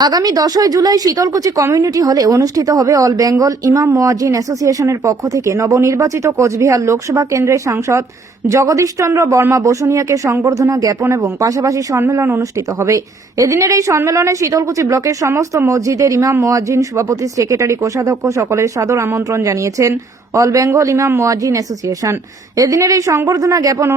আগামী দশই জুলাই শীতলকুচি কমিউনিটি হলে অনুষ্ঠিত হবে অল বেঙ্গল ইমাম মোয়াজ্জিন অ্যাসোসিয়েশনের পক্ষ থেকে নবনির্বাচিত কোচবিহার লোকসভা কেন্দ্রের সাংসদ জগদীশচন্দ্র বর্মা বসুনিয়াকে সংবর্ধনা জ্ঞাপন এবং পাশাপাশি সম্মেলন অনুষ্ঠিত হবে। এদিনের এই সম্মেলনে শীতলকুচি ব্লকের সমস্ত মসজিদের ইমাম মোয়াজ্জিন, সভাপতি, সেক্রেটারি, কোষাধ্যক্ষ সকলের সাদর আমন্ত্রণ জানিয়েছেন। অল বেঙ্গল ইমাম মোয়াজ্জিন অ্যাসোসিয়েশন। এদিনের এই সংবর্ধনা জ্ঞাপন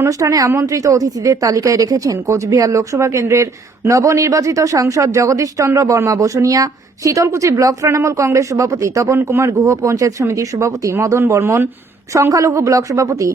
অনুষ্ঠানে আমন্ত্রিত অতিথিদের তালিকায় রেখেছেন কোচবিহার লোকসভা কেন্দ্রের নবনির্বাচিত সাংসদ জগদীশ চন্দ্র বর্মা বসুনিয়া, শীতলকুচি ব্লক তৃণমূল কংগ্রেস সভাপতি তপন কুমার গুহ, পঞ্চায়েত সমিতির সভাপতি মদন বর্মন, সংখ্যালঘু ব্লক সভাপতি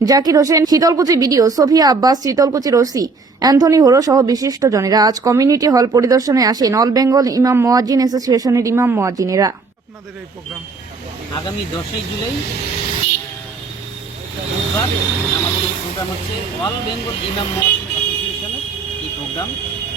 জাকির হোসেন, শীতলকুচি বিডিও সোফিয়া আব্বাস, শীতলকুচির ওসি অ্যান্থনি হোরো সহ বিশিষ্ট জনেরা আজ কমিউনিটি হল পরিদর্শনে আসেন অল বেঙ্গল ইমাম মোয়াজ্জিন অ্যাসোসিয়েশনের ইমাম মোয়াজিনেরা আপনাদের এই প্রোগ্রাম আগামী দশই জুলাই বুধবার আমাদের প্রোগ্রাম হচ্ছে অল বেঙ্গল ইমাম অ্যাসোসিয়েশনের এই প্রোগ্রাম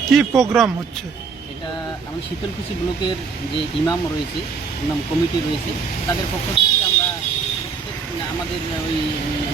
কি প্রোগ্রাম হচ্ছে? এটা আমাদের শীতলকুচি ব্লকের যে ইমাম রয়েছে ইমাম কমিটি রয়েছে তাদের পক্ষ থেকে আমরা আমাদের ওই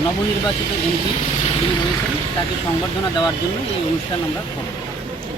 নবনির্বাচিত এমপি যিনি রয়েছেন তাকে সংবর্ধনা দেওয়ার জন্য এই অনুষ্ঠান আমরা করব।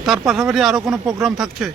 তার পাশাপাশি আরও কোনো প্রোগ্রাম থাকছে?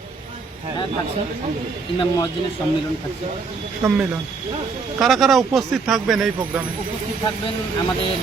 থাকছে। ইমাম মহাজিনের সম্মেলন থাকছে। সম্মেলন। কারা কারা উপস্থিত থাকবেন এই প্রোগ্রামে? উপস্থিত থাকবেন আমাদের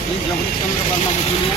শ্রী জগদীশচন্দ্র এবং যিনি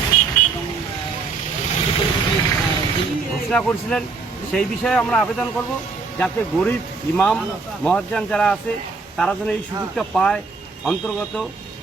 ঘোষণা করেছিলেন সেই বিষয়ে আমরা আবেদন করব যাতে গরিব ইমাম মহাজান যারা আছে তারা যেন এই সুযোগটা পায় অন্তর্গত।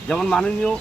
যেমন মাননীয়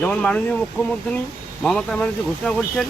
যেমন মাননীয় মুখ্যমন্ত্রী মমতা ব্যানার্জি ঘোষণা করছেন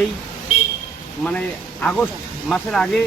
এই মানে আগস্ট মাসের আগে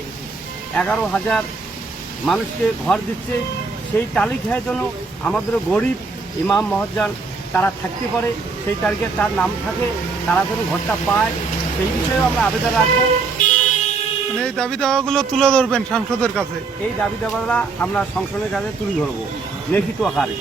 এগারো হাজার মানুষকে ঘর দিচ্ছে। সেই তালিকায় যেন আমাদের গরিব ইমাম মহাজান তারা থাকতে পারে সেই তালিকায় তার নাম থাকে তারা যেন ঘরটা পায়। সেই বিষয়েও আমরা আবেদন রাখব। মানে এই দাবি দাওয়াগুলো তুলে ধরবেন সাংসদের কাছে? এই দাবি দাবাগুলা আমরা সংসদের কাছে তুলে ধরবো লিখিত আকারে।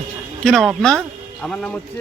আচ্ছা। কি নাম আপনার? আমার নাম হচ্ছে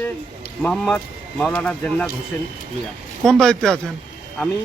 মোহাম্মদ মাওলানা জেন্নাত হোসেন মিয়া। কোন দায়িত্বে আছেন? আমি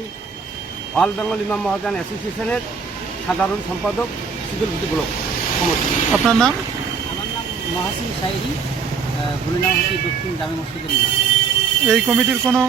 অল বেঙ্গল ইমাম মহাজান অ্যাসোসিয়েশনের সাধারণ সম্পাদক শীতলকুচি ব্লক আপনার নাম? আমার নাম মহাসিন সাইরি গুলিনাহাটি দক্ষিণ জামে মসজিদের এই কমিটির কোনো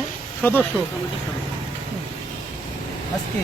সদস্য? আজকে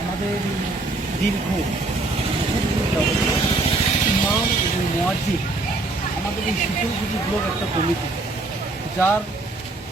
আমাদের দীর্ঘ ইমাম এবং মোয়াজ্জিদ আমাদের এই শীতলকুচি ব্লক একটা কমিটি যার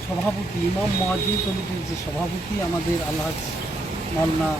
সভাপতি ইমাম মোয়াজ্জিদ কমিটির যে সভাপতি আমাদের আল্লাহ মাওলানা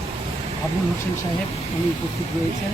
আবুল হোসেন সাহেব উনি উপস্থিত রয়েছেন।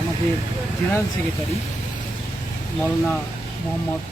আমাদের জেনারেল সেক্রেটারি মৌলানা মোহাম্মদ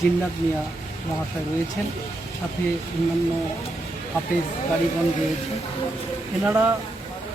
জিন্নাত মিয়া মহাশয় রয়েছেন। সাথে অন্যান্য হাফেজ কারিগণ রয়েছে। এনারা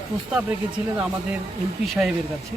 প্রস্তাব রেখেছিলেন আমাদের এমপি সাহেবের কাছে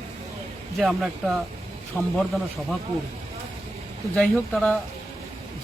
যে আমরা একটা সম্বর্ধনা সভা করব। তো যাই হোক, তারা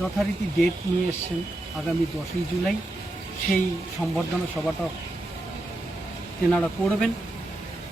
যথারীতি ডেট নিয়ে এসছেন আগামী দশই জুলাই। সেই সম্বর্ধনা সভাটা তেনারা করবেন।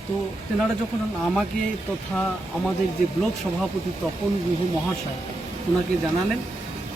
তো তেনারা যখন আমাকে তথা আমাদের যে ব্লক সভাপতি তপন গুহ মহাশয় ওনাকে জানালেন,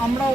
আমরাও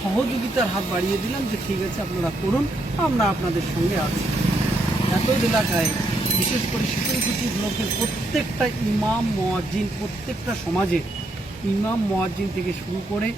সহযোগিতার হাত বাড়িয়ে দিলাম যে ঠিক আছে, আপনারা করুন, আমরা আপনাদের সঙ্গে আছি। এত এলাকায়, বিশেষ করে শীতলকুচি ব্লকের প্রত্যেকটা ইমাম, মোয়াজ্জিন, প্রত্যেকটা সমাজে ইমাম, মোয়াজ্জিন থেকে শুরু করে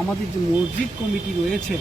আমাদের যে মসজিদ কমিটি রয়েছে,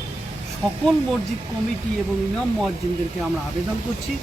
সকল মসজিদ কমিটি এবং ইমাম, মোয়াজ্জিনদেরকে আমরা আবেদন করছি।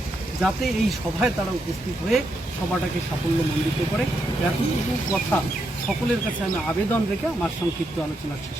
যাতে এই সভায় তারা উপস্থিত হয়ে সভাটাকে সাফল্য সাফল্যমণ্ডিত করে। এতটুকু কথা সকলের কাছে আমি আবেদন রেখে আমার সংক্ষিপ্ত আলোচনার শেষ